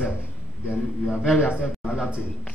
accept, then you are very accept another thing.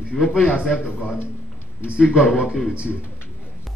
If you open yourself to God, you see God working with you.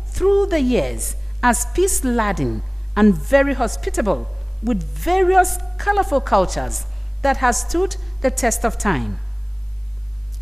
Through the years, as peace laden and very hospitable with various colorful cultures that has stood the test of time.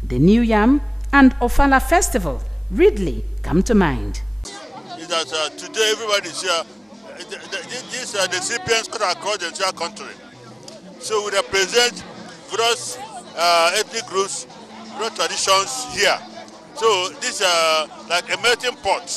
The New Yam and Ofala Festival Ridley come to mind. Is that uh, today everybody is here. Uh, the- the- These are the recipients cut across the entire country. So we represent various uh, ethnic groups, various traditions here. So these are like a melting pot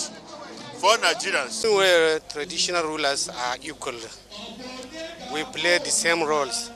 for Nigerians. where traditional rulers are equal. We play the same roles.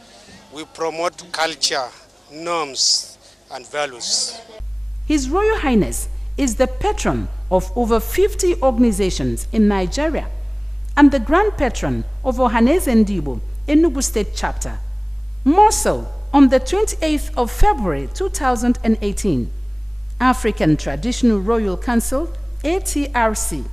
We promote culture, norms, and values. His Royal Highness is the patron of over 50 organizations in Nigeria and the grand patron of Ohanaeze Ndigbo, Enugu State Chapter. More so, on the 28th of February 2018, African Traditional Royal Council, ATRC,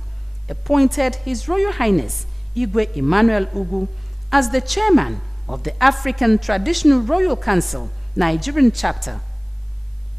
appointed His Royal Highness Igwe Emmanuel Ugwu as the chairman of the African Traditional Royal Council, Nigerian chapter.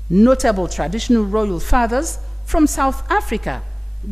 Notable traditional royal fathers from South Africa,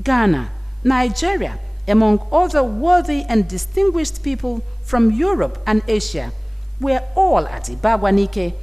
Ghana, Nigeria, among other worthy and distinguished people from Europe and Asia, were all at Ibagwanike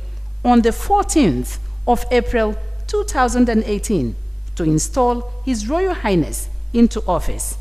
on the 14th of April 2018 to install His Royal Highness into office.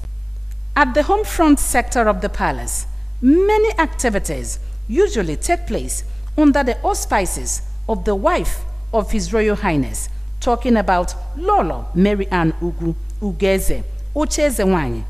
At the home front sector of the palace, many activities usually take place under the auspices of the wife of His Royal Highness, talking about Lolo Mary Ann Ugwu Ugeze Ocheze Wanyi,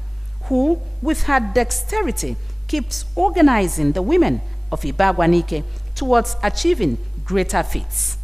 who, with her dexterity, keeps organizing the women of Ibagwanike towards achieving greater feats.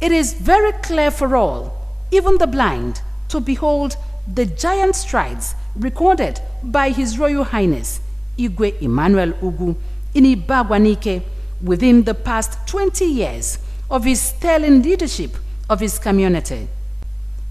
It is very clear for all, even the blind, to behold the giant strides recorded by His Royal Highness Igwe Emmanuel Ugwu in Ibagwanike within the past 20 years of his sterling leadership of his community.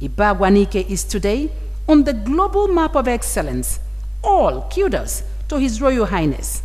Ibagwanike is today on the global map of excellence. All kudos to His Royal Highness.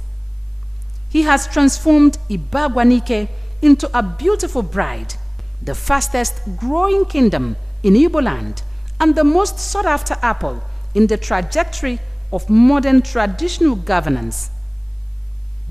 He has transformed Ibagwanike into a beautiful bride, the fastest growing kingdom in Igbo land, and the most sought after apple in the trajectory of modern traditional governance.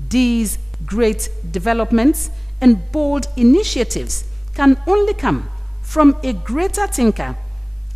These great developments and bold initiatives can only come from a greater thinker,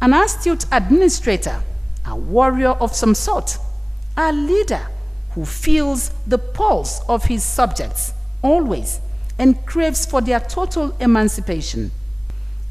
an astute administrator, a warrior of some sort, a leader who feels the pulse of his subjects always and craves for their total emancipation.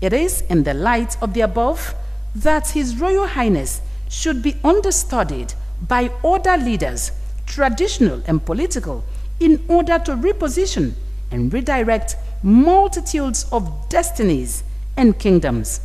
It is in the light of the above that His Royal Highness should be understudied by other leaders, traditional and political, in order to reposition and redirect multitudes of destinies and kingdoms.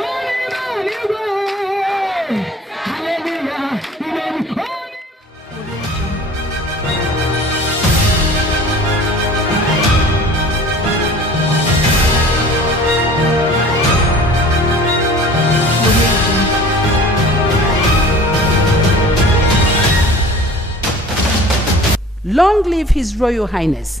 Long live His Royal Highness.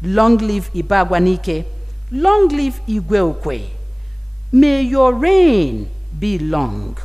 Long live Ibagwanike. Long live Igwe Okwe. May your reign be long.